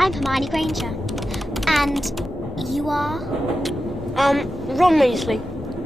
I'm Hermione Granger. And you are? Um, Ron Weasley.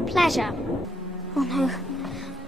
Pleasure. Oh no.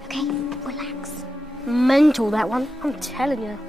Okay, relax. Mental, that one. I'm telling you.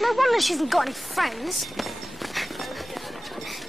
No wonder she hasn't got any friends.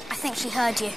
I think she heard you.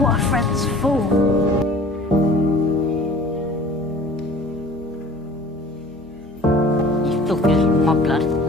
What are friends for? You filthy little mudblood.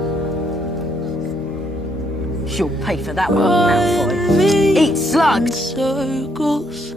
She'll pay for that one, Malfoy. Eat slugs! circles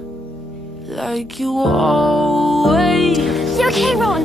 like you always You okay, Ron?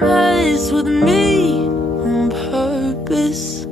mess with me on purpose.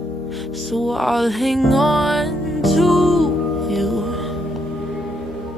So I'll hang on to you.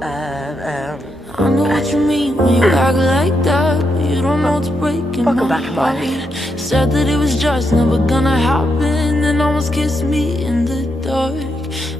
Uh, I know what you mean when you act like that. You don't know it's breaking Welcome my back, Hermione. heart. Said that it was just never gonna happen, and almost kissed me in the dark.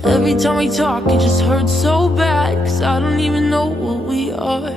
Every time we talk, it just hurts so bad. Cause I don't even know what we are.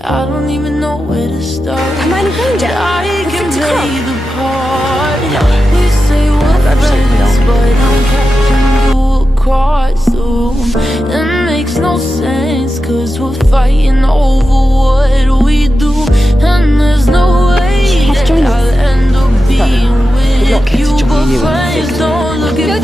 I don't even know where to start. Hermione Granger, But I you can to play the part. No. We say we're friends, but I'm catching you across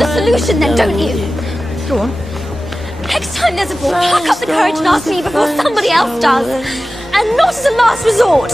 don't look You know at the friends solution then, don't you? Go on. Next time there's a ball, pluck up the courage and ask me before somebody else does. And not as a last resort.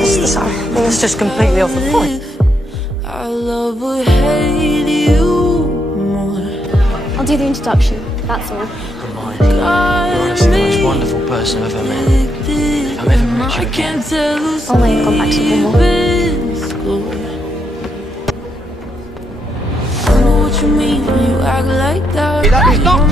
What's the sorry? Well, that's just completely off the point. I love or hate you more. I'll do the introduction, that's all. Hermione, you're honestly the most wonderful person I've ever met. If I'm ever met you I again, can't tell who's Oh, wait, gone back to Cornwall.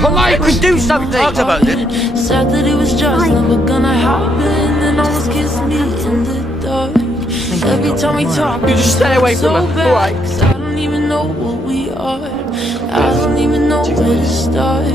Polite. what We do something want. about it. Said that it was just never gonna happen, and almost kissed me in the dark. Every time we talk, You just stay away from so her, bad, alright? 'cause I don't even know what we are. I don't even know where to start.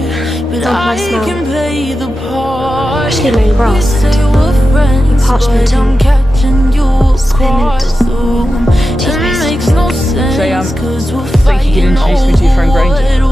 But I can play the part. Especially mown grass We say we're friends, parchment but I'm catching you spearmint across the room. It makes no sense, Say, um, cause we're think you fighting could introduce me to your friend over Granger?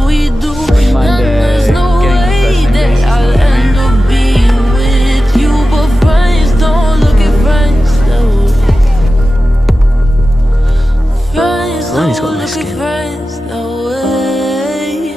Don't look at skin. friends that way.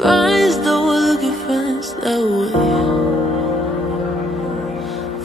Friends don't look at friends that way.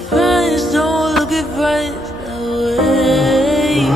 Friends don't look at friends that way.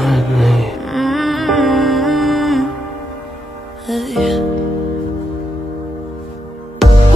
Mm. Hey.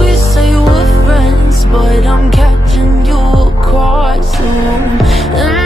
We say we're friends, but I'm catching you across the room.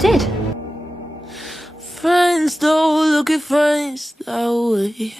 Did. Friends don't look at friends that way.